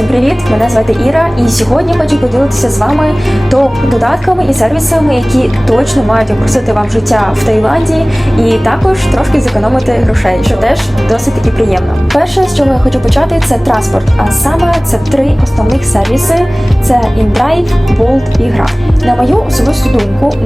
Всім привіт! Мене звати Іра, і сьогодні хочу поділитися з вами топ-додатками і сервісами, які точно мають опросити вам життя в Таїланді, і також трошки зекономити грошей, що теж досить таки приємно. Перше, з чого я хочу почати, це транспорт. А саме це три основних сервіси: це InDrive, Bolt і Grab. На мою особисту думку,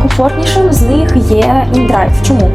найкомфортнішим з них є InDrive. Чому?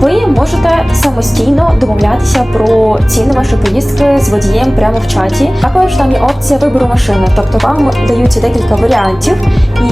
Ви можете самостійно домовлятися про ціни вашої поїздки з водієм прямо в чаті. Також там є опція вибору машини, тобто вам даються декілька варіантів,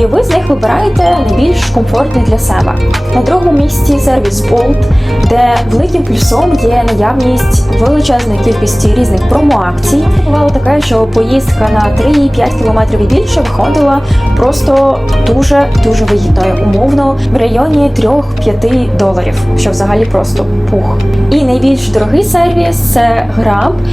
і ви з них вибираєте найбільш комфортний для себе. На другому місці сервіс Bolt, де великим плюсом є наявність величезної кількості різних промоакцій. Бувало таке, що поїздка на 3-5 кілометрів і більше виходила просто дуже дуже вигідною, умовно в районі 3-5 доларів, що взагалі просто пух. І найбільш дорогий сервіс це Grab.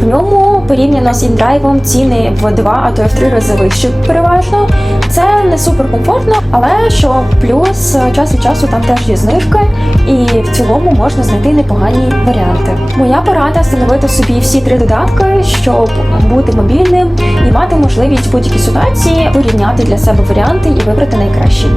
В ньому порівняно з індрайвом ціни в два, а то й в три рази вищі переважно. Це не супер комфортно, але що плюс час від часу там теж є знижки, і в цілому можна знайти непогані варіанти. Моя порада встановити собі всі три додатки, щоб бути мобільним і мати можливість в будь-якій ситуації порівняти для себе варіанти і вибрати найкращий.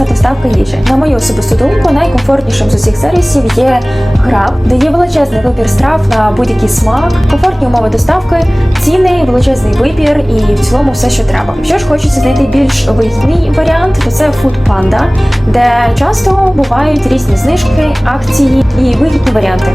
Це доставка їжі. На мою особисту думку, найкомфортнішим з усіх сервісів є Grab, де є величезний вибір страв на будь-який смак, комфортні умови доставки, ціни, величезний вибір і в цілому все, що треба. Якщо ж хочеться знайти більш вигідний варіант, то це Food Panda, де часто бувають різні знижки, акції і вигідні варіанти.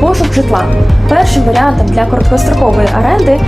Пошук житла. Першим варіантом для короткострокової оренди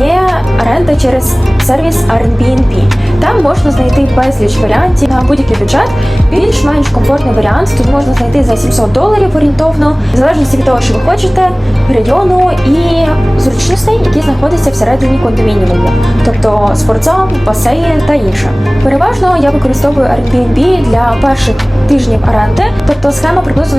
є оренда через сервіс Airbnb. Там можна знайти безліч варіантів на будь-який бюджет. Більш-менш комфортний варіант тут можна знайти за 700 доларів орієнтовно, в залежності від того, що ви хочете, району і зручностей, які знаходяться всередині кондомініуму, тобто спортзал, басейн та інше. Переважно я використовую Airbnb для перших тижнів оренди, тобто схема приблизно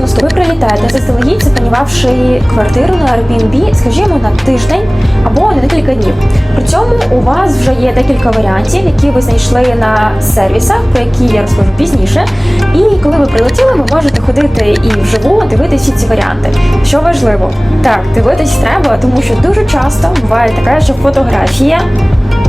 наступна. Ви прилітаєте заздалегідь, запланувавши квартиру на Airbnb, скажімо, на тиждень або на декілька днів. При цьому у вас вже є декілька варіантів, які ви знайшли на сервісах, про які я розкажу пізніше. І коли ви прилетіли, ви можете ходити і вживу дивитися ці варіанти. Що важливо, так дивитись треба, тому що дуже часто буває така, що фотографія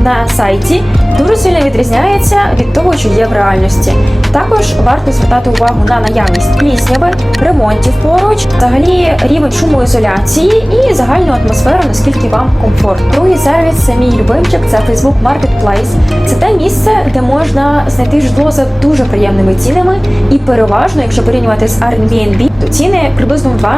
на сайті дуже сильно відрізняється від того, що є в реальності. Також варто звертати увагу на наявність плісняви, ремонтів поруч, взагалі рівень шумоізоляції і загальну атмосферу, наскільки вам комфортно. Другий сервіс це мій любимчик, це Facebook Marketplace. Це те місце, де можна знайти житло за дуже приємними цінами, і переважно, якщо порівнювати з Airbnb, то ціни приблизно в два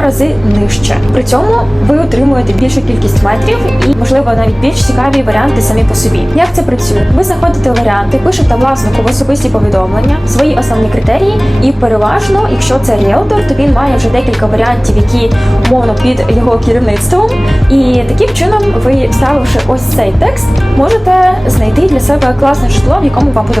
рази нижче. При цьому ви отримуєте більшу кількість метрів і, можливо, навіть більш цікаві варіанти самі по собі. Як це працює? Ви знаходите варіанти, пишете власнику в особисті повідомлення, свої основні критерії, і переважно, якщо це ріелтор, то він має вже декілька варіантів, які умовно під його керівництвом. І таким чином, ви вставивши ось цей текст, можете знайти для себе класне житло, в якому вам буде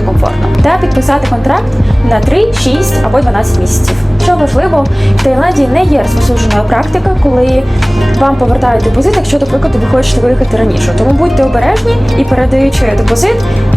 комфортно, та підписати контракт на 3, 6 або 12 місяців. Що важливо, в Таїланді не є розпосудженою практика, коли вам повертають депозит, якщо, наприклад, ви хочете виїхати раніше. Тому будьте обережні і передаючи депозит,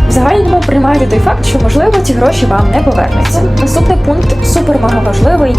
в загальному приймайте той факт, що можливо ці гроші вам не повернуться. Наступний пункт супер мега важливий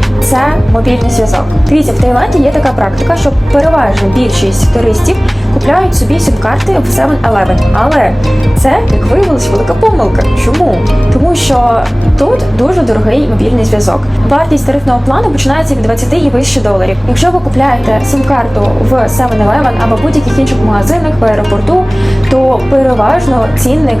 це мобільний зв'язок. Дивіться, в Таїланді є така практика, що переважно більшість туристів купляють собі сім-карти в 7-Eleven. Але це, як виявилось, велика помилка. Чому? Тому що тут дуже дорогий мобільний зв'язок. Вартість тарифного плану починається від 20 і вище доларів. Якщо ви купляєте сім-карту в 7-Eleven або будь-яких інших магазинах в аеропорту, то переважно цінник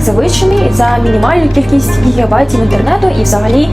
завищений за мінімальну кількість гігабайтів інтернету і взагалі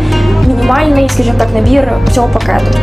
мінімальний, скажімо так, набір цього пакету.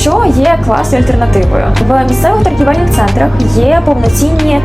Що є класною альтернативою в місцевих торгівельних центрах є повноцінні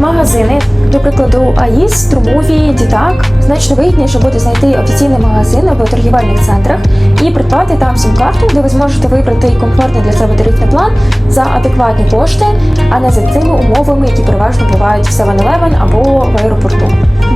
магазини, до прикладу, АІС, Трумові, Дітак. Значно вигідніше буде знайти офіційний магазин в торгівельних центрах і придбати там сім-карту, де ви зможете вибрати комфортний для себе тарифний план за адекватні кошти, а не за цими умовами, які переважно бувають в 7-Eleven або в аеропорту.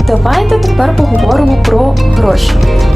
Давайте тепер поговоримо про гроші.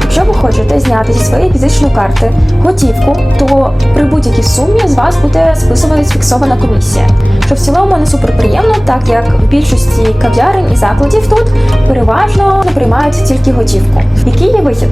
Якщо ви хочете зняти зі своєї фізичної карти готівку, то при будь-якій сумі з вас буде списуватись фіксована комісія. Що в цілому не супер приємно, так як в більшості кав'ярень і закладів тут переважно приймають тільки готівку. Який є вихід?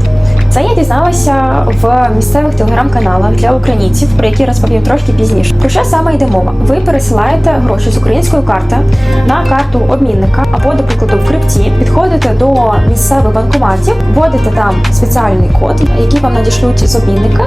Це я дізналася в місцевих телеграм-каналах для українців, про які розповім трошки пізніше. Про що саме йде мова? Ви пересилаєте гроші з української карти на карту обмінника або, до прикладу, в крипті, підходите до місцевих банкоматів, вводите там спеціальний код, який вам надішлють з обмінника,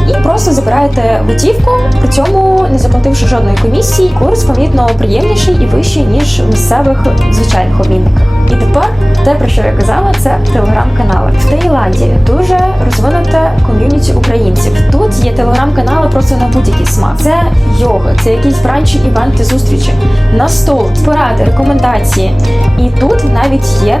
і просто забираєте готівку, при цьому не заплативши жодної комісії. Курс помітно приємніший і вищий ніж в місцевих звичайних обмінниках. І тепер те, про що я казала, це телеграм-канали. В Таїланді дуже розвинуте ком'юніті українців. Тут є телеграм-канали просто на будь-який смак. Це йога, це якісь бранчі, івенти, зустрічі, на стол, поради, рекомендації. І тут навіть є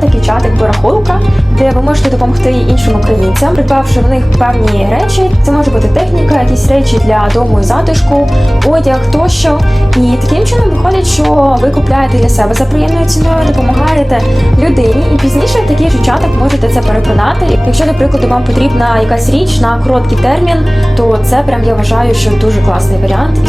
такий чатик барахолка, де ви можете допомогти іншим українцям, придбавши в них певні речі. Це може бути техніка, якісь речі для дому і затишку, одяг тощо. І таким чином виходить, що ви купляєте для себе за приємною ціною, допомагаєте людині, і пізніше такий же чатик можете це перепродати. Якщо, до прикладу, вам потрібна якась річ на короткий термін, то це прям я вважаю, що дуже класний варіант і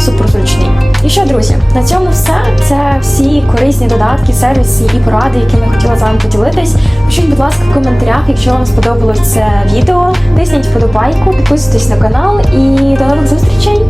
суперзручний. І що, друзі, на цьому все. Це всі корисні додатки, сервіси і поради, якими я хотіла з вами поділитись. Пишіть, будь ласка, в коментарях, якщо вам сподобалось це відео. Тисніть вподобайку, підписуйтесь на канал і до нових зустрічей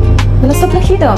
в наступних відео.